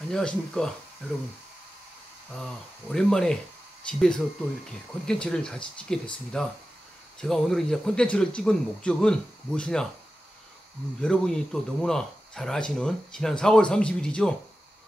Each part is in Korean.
안녕하십니까 여러분. 아, 오랜만에 집에서 또 이렇게 콘텐츠를 다시 찍게 됐습니다. 제가 오늘 이제 콘텐츠를 찍은 목적은 무엇이냐? 음, 여러분이 또 너무나 잘 아시는 지난 4월 30일이죠?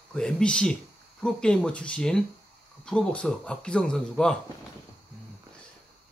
그 MBC 프로게이머 출신 그 프로복서 곽기성 선수가 음,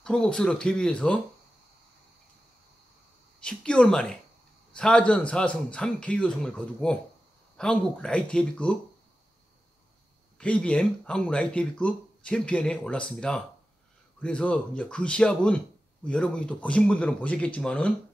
프로복서로 데뷔해서 10개월 만에 4전 4승 3KO승을 거두고 한국 라이트 헤비급 KBM 한국 라이트 헤비급 챔피언에 올랐습니다. 그래서 이제 그 시합은 여러분이 또 보신 분들은 보셨겠지만은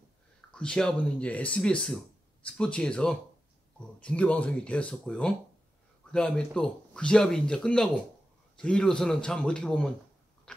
그 시합은 이제 SBS 스포츠에서 그 중계 방송이 되었었고요. 그 다음에 또 그 시합이 이제 끝나고 저희로서는 참 어떻게 보면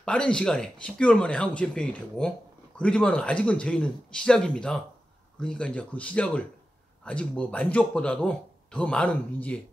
빠른 시간에 10개월 만에 한국 챔피언이 되고 그러지만은 아직은 저희는 시작입니다. 그러니까 이제 그 시작을 아직 뭐 만족보다도 더 많은 이제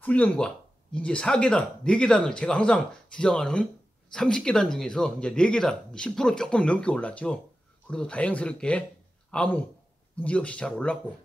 훈련과 이제 4계단, 4계단을 제가 항상 주장하는 30계단 중에서 이제 4계단, 10% 조금 넘게 올랐죠. 그래도 다행스럽게 아무 문제 없이 잘 올랐고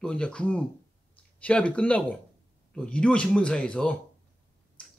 또 이제 그 시합이 끝나고 또 일요신문사에서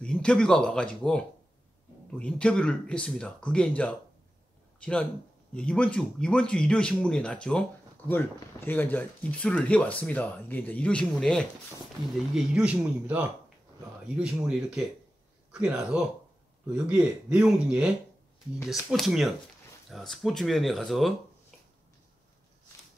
인터뷰가 와가지고 또 인터뷰를 했습니다. 그게 이제 지난 이번 주 이번 주 일요신문에 났죠. 그걸 저희가 이제 입수를 해왔습니다. 이게 이제 일요신문에 이제 이게 일요신문입니다. 아, 일요신문에 이렇게 크게 나서 또 여기에 내용 중에 이제 스포츠면 자 스포츠면에 가서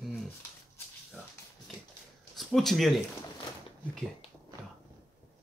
음, 자 이렇게 스포츠면에 이렇게 자,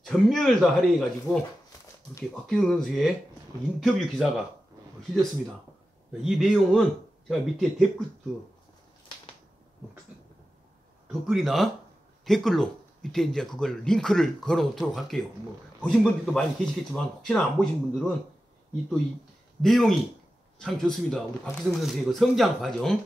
전면을 다 할애해 가지고 이렇게 곽기성 선수의 그 인터뷰 기사가 실렸습니다. 이 내용은 제가 밑에 댓글 댓글이나 댓글로 밑에 이제 그걸 링크를 걸어 놓도록 할게요. 뭐 보신 분들도 많이 계시겠지만 혹시나 안 보신 분들은 이또이 내용이 참 좋습니다. 우리 박기성 선수의 그 성장 과정,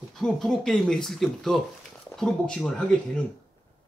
그 프로 프로 게임을 했을 때부터 프로 복싱을 하게 되는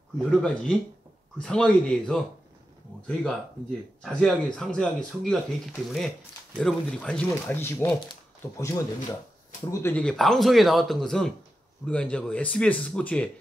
그 여러 가지 그 상황에 대해서 어, 저희가 이제 자세하게 상세하게 소개가 되어 있기 때문에 여러분들이 관심을 가지시고 또 보시면 됩니다. 그리고 또 이제 방송에 나왔던 것은 우리가 이제 그 SBS 스포츠에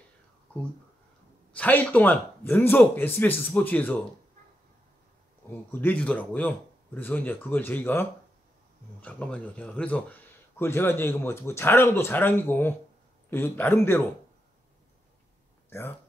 그 4일 동안 연속 SBS 스포츠에서 어, 그 내주더라고요. 그래서 이제 그걸 저희가 어, 잠깐만요. 제가 그래서 그걸 제가 이제 이거 뭐, 뭐 자랑도 자랑이고 또 나름대로 자,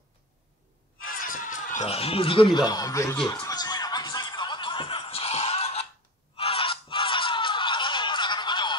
자 이거 이겁니다. 이게 이게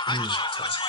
음, 자.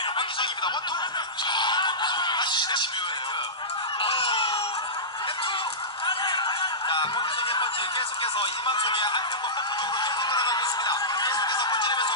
계속해서 이만송의 안정과 펌프쪽으로 계속 들어가고 있습니다. 계속해서 번지면서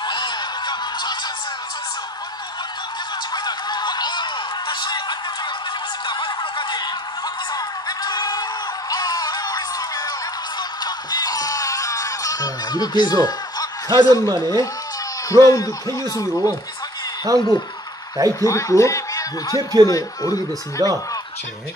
자 찬스 찬스 원투 원투 계속 치고 있는 원투 다시 안면쪽에 흔들리고 있습니다. 마리 블록까지. 박기성 아. 스톱 경기. 자, 이렇게 해서 4년 만에 그라운드 KO 승리로 한국 나이트 헤비급 챔피언에 오르게 됐습니다. 네.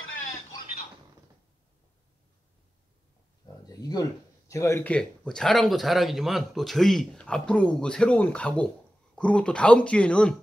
자, 이걸 제가 이렇게 뭐 자랑도 자랑이지만 또 저희 앞으로 그 새로운 각오 그리고 또 다음 주에는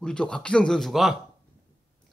우리 저 곽기성 선수가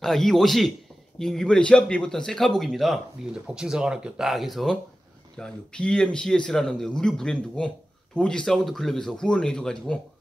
아, 이 옷이 이- 이번에 시합 때 입었던 세카복입니다. 우리 이제 복싱사관학교 딱 해서 자, 이 BMCS라는 의류 브랜드고 도지 사운드 클럽에서 후원을 해줘가지고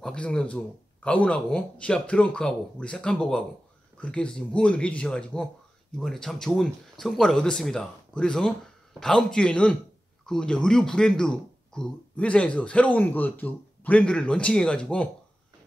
곽기성 선수 가운하고 시합 트렁크하고 우리 세칸복하고 그렇게 해서 지금 후원을 해주셔가지고 이번에 참 좋은 성과를 얻었습니다. 그래서 다음 주에는 그 이제 의류 브랜드 그 회사에서 새로운 그저 브랜드를 런칭해가지고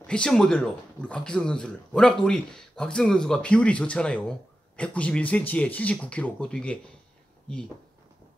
패션 모델로 우리 곽기성 선수를 워낙 또 우리 곽기성 선수가 비율이 좋잖아요. 191cm에 79kg 그것도 이게 이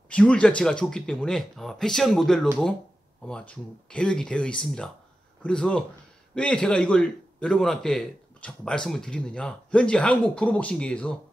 비율 자체가 좋기 때문에 아마 패션 모델로도 아마 지금 계획이 되어 있습니다. 그래서 왜 제가 이걸 여러분한테 자꾸 말씀을 드리느냐. 현재 한국 프로복싱계에서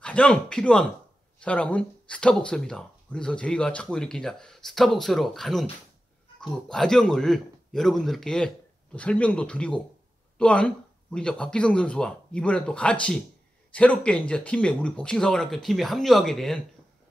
가장 필요한 사람은 스타복서입니다. 그래서 저희가 자꾸 이렇게 이제 스타복서로 가는 그 과정을 여러분들께 또 설명도 드리고 또한 우리 이제 곽기성 선수와 이번에 또 같이 새롭게 이제 팀에 우리 복싱사관학교 팀에 합류하게 된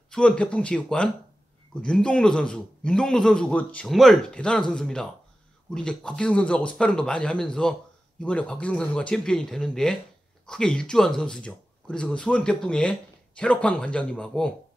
수원 태풍체육관 그 윤동로 선수, 윤동로 선수 그 정말 대단한 선수입니다. 우리 이제 곽기성 선수하고 스파링도 많이 하면서 이번에 곽기성 선수가 챔피언이 되는데 크게 일조한 선수죠. 그래서 그 수원 태풍의 최록환 관장님하고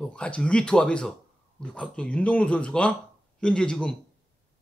또 같이 의기투합해서 우리 곽, 저 윤덕노 선수가 현재 지금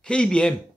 KBM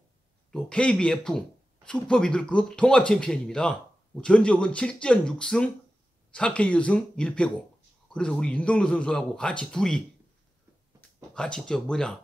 또 KBF 슈퍼 미들급 통합 챔피언입니다. 전적은 7전 6승 4KO승 1패고 그래서 우리 윤덕노 선수하고 같이 둘이 같이 저 뭐냐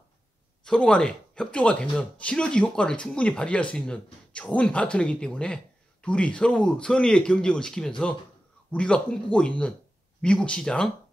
서로 간에 협조가 되면 시너지 효과를 충분히 발휘할 수 있는 좋은 파트너이기 때문에 둘이 서로 선의의 경쟁을 시키면서 우리가 꿈꾸고 있는 미국 시장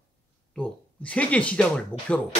또 세계 시장을 목표로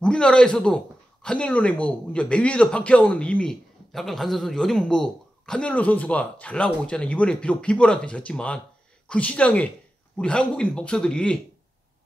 우리나라에서도 카넬로네 뭐 이제 메이웨더 파키아오는 이미 약간 간선 선수 요즘 뭐 카넬로 선수가 잘 나오고 있잖아요. 이번에 비록 비볼한테 졌지만 그 시장에 우리 한국인 복서들이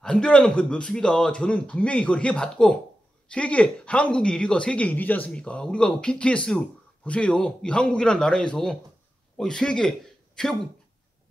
안 되라는 법이 없습니다. 저는 분명히 그걸 해봤고 세계 한국이 1위가 세계 1위지 않습니까? 우리가 그 BTS 보세요. 이 한국이라는 나라에서 어, 세계 최고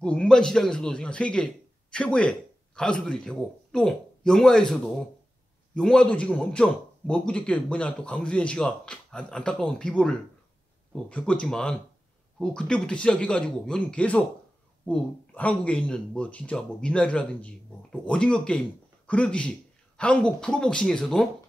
그 음반 시장에서도 그냥 세계 최고의 가수들이 되고 또 영화에서도 영화도 지금 엄청 뭐 그저께 뭐냐 또 강수현 씨가 안, 안타까운 비보를 또 겪었지만 그 그때부터 시작해가지고 요즘 계속 뭐 한국에 있는 뭐 진짜 뭐 미나리라든지 뭐 또 오징어 게임 그러듯이 한국 프로복싱에서도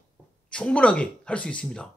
충분하게 할 수 있습니다.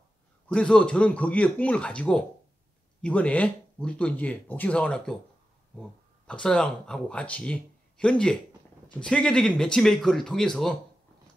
그래서 저는 거기에 꿈을 가지고 이번에 우리 또 이제 복싱사관학교 뭐 박사장하고 같이 현재 세계적인 매치메이커를 통해서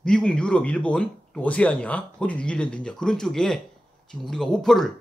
미국, 유럽, 일본, 또 오세아니아, 호주, 뉴질랜드 이제 그런 쪽에 지금 우리가 오퍼를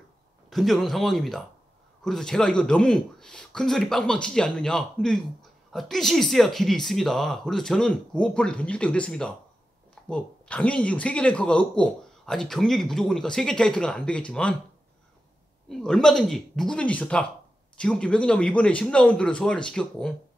던져놓은 상황입니다. 그래서 제가 이거 너무 큰 소리 빵빵 치지 않느냐. 근데 아, 뜻이 있어야 길이 있습니다. 그래서 저는 그 오퍼를 던질 때 그랬습니다. 뭐 당연히 지금 세계 랭커가 없고 아직 경력이 부족하니까 세계 타이틀은 안 되겠지만 음, 얼마든지 누구든지 좋다. 지금쯤 왜 그러냐면 이번에 10라운드를 소화를 시켰고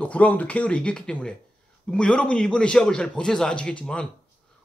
또 9라운드 KO를 이겼기 때문에 뭐 여러분이 이번에 시합을 잘 보셔서 아시겠지만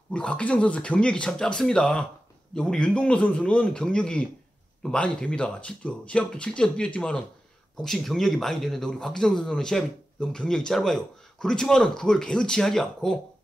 우리 곽기정 선수 경력이 참 짧습니다. 우리 윤동로 선수는 경력이 또 많이 됩니다. 시합도 7전 뛰었지만은 복싱 경력이 많이 되는데 우리 곽기정 선수는 시합이 너무 경력이 짧아요. 그렇지만은 그걸 개의치 하지 않고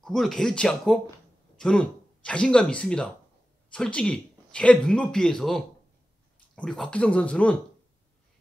그걸 개의치 않고 저는 자신감이 있습니다. 솔직히 제 눈높이에서 우리 곽기성 선수는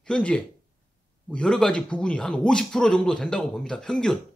현재 뭐 여러 가지 부분이 한 50% 정도 된다고 봅니다. 평균.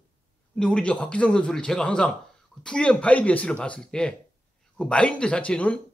근데 우리 이제 곽기성 선수를 제가 항상 2M, 5S를 봤을 때 그 마인드 자체는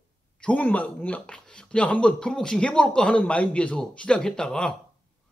좋은 마, 그냥, 그냥 한번 프로복싱 해볼까 하는 마인드에서 시작했다가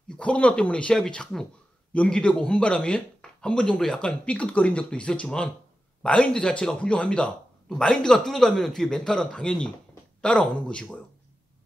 이 코로나 때문에 시합이 자꾸 연기되고 혼바람에 한 번 정도 약간 삐끗거린 적도 있었지만 마인드 자체가 훌륭합니다. 또 마인드가 뚜렷하면 뒤에 멘탈은 당연히 따라오는 것이고요.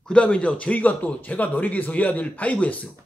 그 다음에 이제 저희가 또 제가 노력해서 해야 될 5S.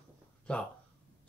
자,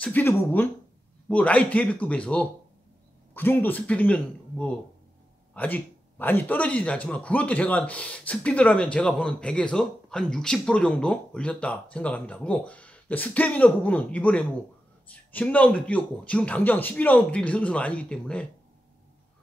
스피드 부분, 뭐 라이트 헤비급에서 그 정도 스피드면 뭐 아직 많이 떨어지진 않지만 그것도 제가 스피드라면 제가 보는 100에서 한 60% 정도 올렸다 생각합니다. 그리고 스태미너 부분은 이번에 뭐 10라운드 뛰었고 지금 당장 12라운드 뛸 선수는 아니기 때문에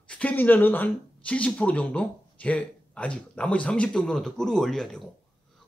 스태미너는 한 70% 정도 제 아직 나머지 30 정도는 더 끌어올려야 되고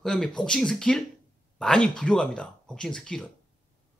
그 다음에 복싱 스킬 많이 부족합니다. 복싱 스킬은.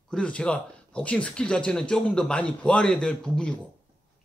그래서 제가 복싱 스킬 자체는 조금 더 많이 보완해야 될 부분이고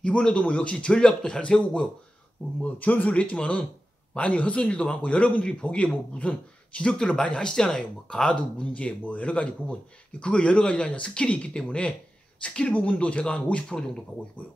이번에도 뭐 역시 전략도 잘 세우고요. 뭐 전술을 했지만은 많이 헛손질도 많고 여러분들이 보기에 뭐 무슨 지적들을 많이 하시잖아요. 뭐 가드 문제 뭐 여러 가지 부분 그거 여러 가지 아니라 스킬이 있기 때문에 스킬 부분도 제가 한 50% 정도 보고 있고요.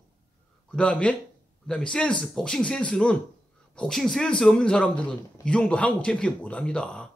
그 다음에 그 다음에 센스 복싱 센스는 복싱 센스 없는 사람들은 이 정도 한국 챔피언 못합니다.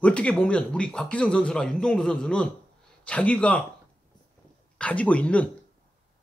어떻게 보면 우리 곽기성 선수나 윤동도 선수는 자기가 가지고 있는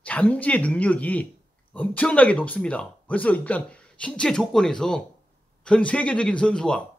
잠재 능력이 엄청나게 높습니다. 벌써 일단 신체 조건에서 전 세계적인 선수와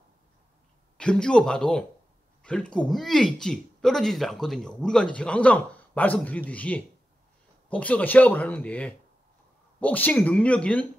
견주어 봐도 결코 위에 있지 떨어지지 않거든요. 우리가 이제 제가 항상 말씀드리듯이 복서가 시합을 하는데 복싱 능력인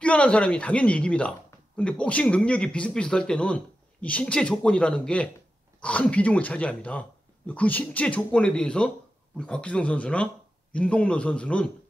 뛰어난 사람이 당연히 이깁니다. 근데 복싱 능력이 비슷비슷할 때는 이 신체 조건이라는 게 큰 비중을 차지합니다. 그 신체 조건에 대해서 우리 곽기성 선수나 윤동로 선수는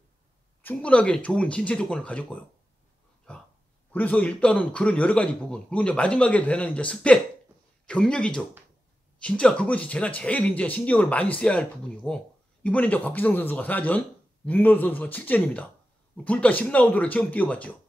충분하게 좋은 신체 조건을 가졌고요. 자, 그래서 일단은 그런 여러 가지 부분. 그리고 이제 마지막에 되는 이제 스펙, 경력이죠. 진짜 그것이 제가 제일 이제 신경을 많이 써야 할 부분이고, 이번에 이제 곽기성 선수가 4전, 윤덕노 선수가 7전입니다. 둘 다 10라운드를 처음 뛰어봤죠.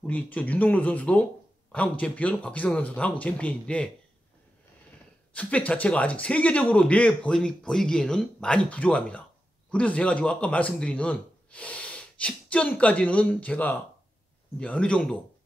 우리 저 윤덕노 선수도 한국 챔피언, 곽기성 선수도 한국 챔피언인데 스펙 자체가 아직 세계적으로 내 보이, 보이기에는 많이 부족합니다. 그래서 제가 지금 아까 말씀드리는 10전까지는 제가 이제 어느 정도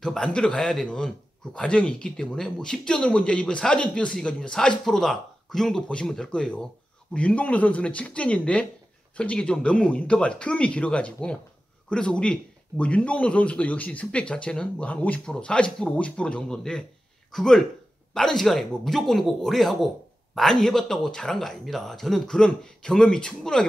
더 만들어 가야 되는 그 과정이 있기 때문에 뭐 10전을 먼저 이번 4전 뛰었으니까 지금 40%다. 그 정도 보시면 될 거예요. 우리 윤동로 선수는 7전인데 솔직히 좀 너무 인터벌 틈이 길어가지고 그래서 우리 뭐 윤동로 선수도 역시 스펙 자체는 뭐 한 50%, 40%, 50% 정도인데 그걸 빠른 시간에 뭐 무조건 고 오래 하고 많이 해봤다고 잘한 거 아닙니다. 저는 그런 경험이 충분하게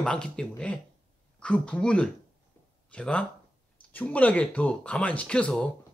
많기 때문에 그 부분을 제가 충분하게 더 감안시켜서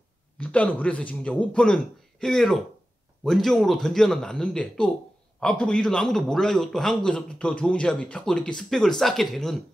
일단은 그래서 지금 이제 오퍼는 해외로 원정으로 던져는 놨는데 또 앞으로 일은 아무도 몰라요. 또 한국에서 더 좋은 시합이 자꾸 이렇게 스펙을 쌓게 되는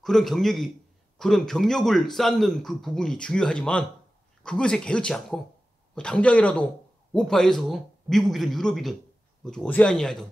그런 경력이 그런 경력을 쌓는 그 부분이 중요하지만 그것에 개의치 않고 뭐 당장이라도 오퍼 와서 미국이든 유럽이든 뭐 오세아니아든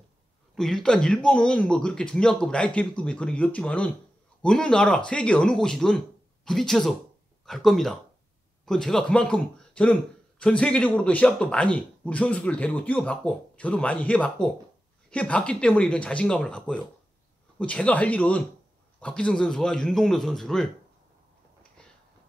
또 일단 일본은 뭐 그렇게 중량급 라이트 헤비급이 그런 게 없지만은 어느 나라 세계 어느 곳이든 부딪혀서 갈 겁니다. 그건 제가 그만큼 저는 전 세계적으로도 시합도 많이 우리 선수들을 데리고 뛰어봤고 저도 많이 해봤고 해봤기 때문에 이런 자신감을 갖고요. 제가 할 일은 곽기성 선수와 윤동로 선수를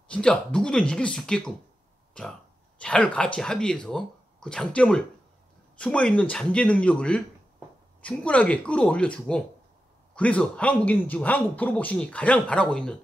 진짜 누구든 이길 수 있게끔 자, 잘 같이 합의해서 그 장점을 숨어 있는 잠재 능력을 충분하게 끌어올려 주고 그래서 한국인 지금 한국 프로복싱이 가장 바라고 있는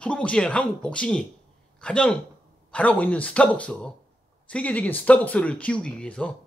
프로복싱이 아니라 한국 복싱이 가장 바라고 있는 스타복서 세계적인 스타복서를 키우기 위해서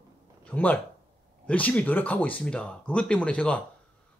정말 열심히 노력하고 있습니다. 그것 때문에 제가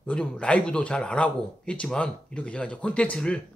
요즘 라이브도 잘 안 하고 했지만 이렇게 제가 이제 콘텐츠를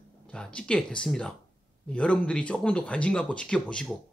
찍게 됐습니다. 여러분들이 조금 더 관심 갖고 지켜보시고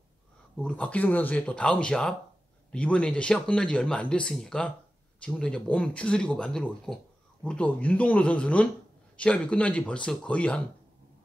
우리 곽기성 선수의 또 다음 시합 이번에 이제 시합 끝난 지 얼마 안 됐으니까 지금도 이제 몸 추스리고 만들고 있고 우리 또 윤덕노 선수는 시합이 끝난 지 벌써 거의 한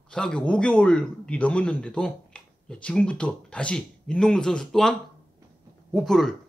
4개월, 5개월이 넘었는데도 지금부터 다시 윤덕노 선수 또한 오퍼를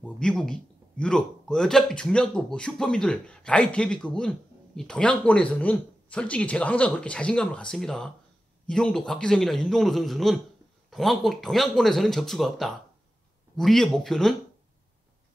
뭐 미국, 유럽 그 어차피 중량급 뭐 슈퍼미들 라이트 헤비급은 이 동양권에서는 솔직히 제가 항상 그렇게 자신감을 갖습니다. 이 정도 곽기성이나 윤덕노 선수는 동양권, 동양권에서는 적수가 없다. 우리의 목표는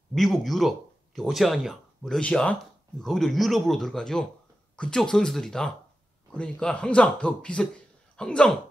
미국, 유럽, 오세아니아, 뭐 러시아, 거기도 유럽으로 들어가죠. 그쪽 선수들이다. 그러니까 항상 더 비슷, 항상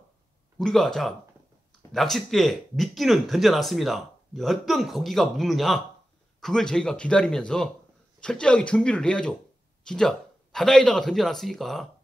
우리가 자, 낚싯대 미끼는 던져놨습니다. 어떤 고기가 무느냐, 그걸 저희가 기다리면서 철저하게 준비를 해야죠. 진짜 바다에다가 던져놨으니까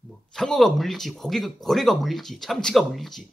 뭐 상어가 물릴지 고기가 고래가 물릴지 참치가 물릴지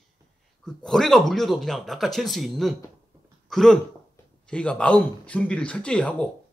그 고래가 물려도 그냥 낚아챌 수 있는 그런 저희가 마음 준비를 철저히 하고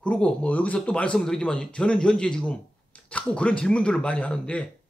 그리고 뭐 여기서 또 말씀을 드리지만 저는 현재 지금 자꾸 그런 질문들을 많이 하는데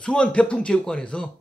수원 태풍체육관에서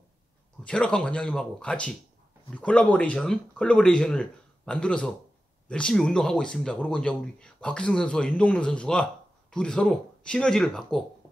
그 최락한 관장님하고 같이 우리 collaboration collaboration을 만들어서 열심히 운동하고 있습니다. 그리고 이제 우리 곽기성 선수와 윤덕노 선수가 둘이 서로 시너지를 받고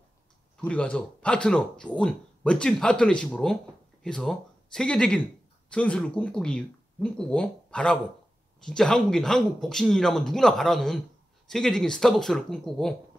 둘이 가서 파트너 좋은 멋진 파트너십으로 해서 세계적인 선수를 꿈꾸기 꿈꾸고 바라고 진짜 한국인 한국 복싱인이라면 누구나 바라는 세계적인 스타복서를 꿈꾸고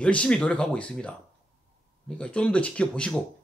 열심히 노력하고 있습니다. 그러니까 좀 더 지켜보시고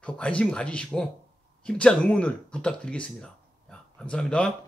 더 관심 가지시고 힘찬 응원을 부탁드리겠습니다. 자, 감사합니다.